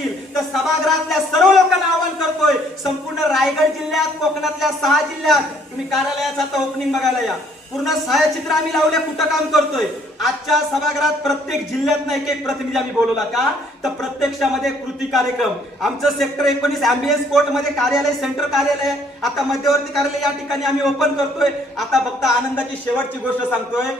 असतील तर सभागृहातल्या सर्व लोकांना आवाहन करतोय संपूर्ण रायगड जिल्ह्यात कोकणातल्या सहा जिल्ह्यात तुम्ही कार्यालयाचा आता ओपनिंग बघायला या. पूर्ण छायाचित्र आम्ही लावले कुठं काम करतोय? आजच्या सभागृहात प्रत्येक जिल्ह्यातनं एक एक प्रतिनिधी आम्ही बोलवला का? तर प्रत्यक्षामध्ये कृती कार्यक्रम. आमचं सेक्टर एकोणीस अँबियन्स कोर्टमध्ये कार्यालय सेंटर कार्यालय आता मध्यवर्ती कार्यालय या ठिकाणी आम्ही ओपन करतोय. आता फक्त आनंदाची शेवटची गोष्ट सांगतोय.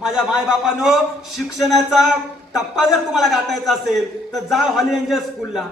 माझ्या मायबापानो शिक्षणाचा टप्पा जर तुम्हाला गाठायचा असेल तर जा हॉली एंजल स्कूलला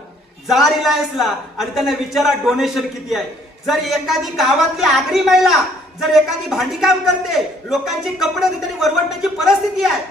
जा रिलायन्सला. आणि त्यांना विचारा डोनेशन किती आहे. जर एखादी गावातली आगरी महिला जर एखादी भांडी काम करते लोकांची कपडे तिथे वरवटण्याची परिस्थिती आहे.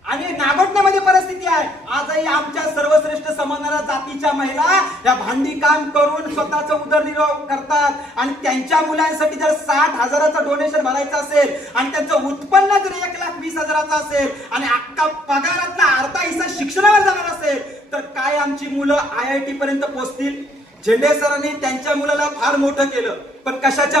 आणि नागोटण्यामध्ये परिस्थिती आहे. आजही आमच्या सर्वश्रेष्ठ समजणाऱ्या जातीच्या महिला या भांडी काम करून स्वतःचा उदरनिर्वाह करतात. आणि त्यांच्या मुलांसाठी जर साठ हजाराचं डोनेशन भरायचं असेल आणि त्यांचं उत्पन्न जर एक लाख वीस हजाराचं असेल आणि अख्खा पगारातला अर्धा हिस्सा शिक्षणावर जाणार असेल तर काय आमची मुलं आय आय टी पर्यंत पोहोचतील झेंडे सरांनी त्यांच्या मुलाला फार मोठं केलं. पण कशाच्या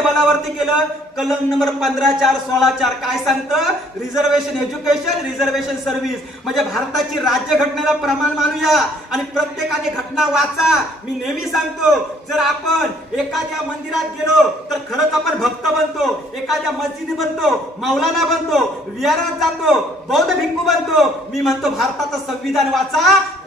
बलावरती केलं? कलम नंबर पंधरा चार सोळा चार. काय सांगतं? रिझर्वेशन एज्युकेशन रिझर्वेशन सर्व्हिस म्हणजे भारताची राज्य घटनेला प्रमाण मानूया आणि प्रत्येकाने घटना वाचा. मी नेहमी सांगतो जर आपण एखाद्या मंदिरात गेलो तर खरंच आपण भक्त बनतो. एखाद्या मस्जिदी बनतो मौलाना बनतो विहारात जातो बौद्ध भिक्खू बनतो. मी म्हणतो भारताचं संविधान वाचा.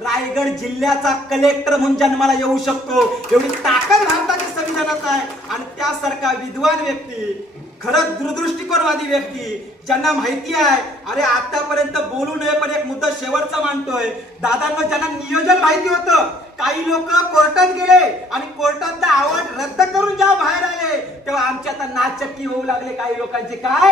रायगड जिल्ह्याचा कलेक्टर म्हणून जन्माला येऊ शकतो. एवढी ताकद भारताच्या संविधानात आहे. आणि त्यासारखा विद्वान व्यक्ती खरंच दूरदृष्टिकोनवादी व्यक्ती ज्यांना माहिती आहे अरे आतापर्यंत बोलू नये पण एक मुद्दा शेवटचा मांडतोय. दादांना ज्यांना नियोजन माहिती होतं काही लोक कोर्टात गेले आणि कोर्टातला आवाज रद्द करून जेव्हा बाहेर आले तेव्हा आमच्या आता नाचक्की होऊ लागले काही लोकांचे. काय?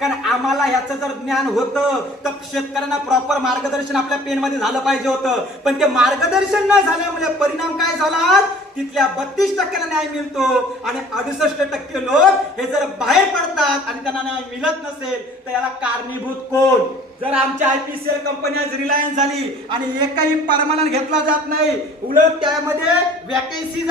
कारण आम्हाला याचं जर ज्ञान होतं तर शेतकऱ्यांना प्रॉपर मार्गदर्शन आपल्या पेनमध्ये झालं पाहिजे होतं. पण ते मार्गदर्शन न झाल्यामुळे परिणाम काय झाला? तिथल्या बत्तीस टक्क्याला न्याय मिळतो आणि अडुसष्ट टक्के लोक हे जर बाहेर पडतात आणि त्यांना न्याय मिळत नसेल तर याला कारणीभूत कोण? जर आमच्या आयपीसीएल कंपनी आज रिलायन्स झाली आणि एकही परमानंट घेतला जात नाही उलट त्यामध्ये वॅकन्सीज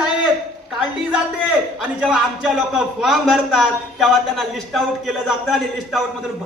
आहेत. काढली जाते. आणि जेव्हा आमच्या लोक फॉर्म भरतात तेव्हा त्यांना लिस्ट आउट केलं जातं आणि लिस्ट आउट मधून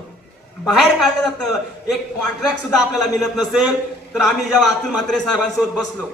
बाहेर काढलं जातं. एक कॉन्ट्रॅक्ट सुद्धा आपल्याला मिळत नसेल तर आम्ही जेव्हा अतुल म्हात्रे साहेबांसोबत बसलो.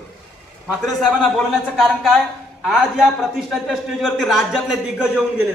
म्हात्रे साहेबांना बोलण्याचं कारण काय? आज या प्रतिष्ठाच्या स्टेजवरती राज्यातले दिग्गज येऊन गेले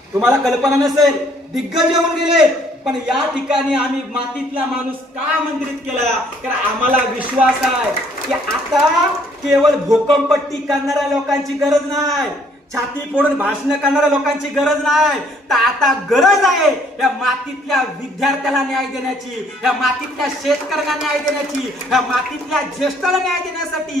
तुम्हाला कल्पना नसेल दिग्गज येऊन गेले पण या ठिकाणी आम्ही मातीतला माणूस का आमंत्रित केला? कारण आम्हाला विश्वास आहे. की आता केवळ भूकंपट्टी करणाऱ्या लोकांची गरज नाही. छाती फोडून भाषण करणाऱ्या लोकांची गरज नाही. तर आता गरज आहे या मातीतल्या विद्यार्थ्याला न्याय देण्याची या मातीतल्या शेतकऱ्याला न्याय देण्याची या मातीतल्या ज्येष्ठाला न्याय देण्यासाठी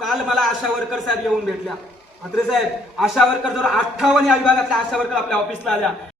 काल मला आशा वर्कर साहेब येऊन भेटल्या. मात्र साहेब आशा वर्कर जर अठ्ठावन्न या विभागातल्या आशा वर्कर आपल्या ऑफिसला आल्या.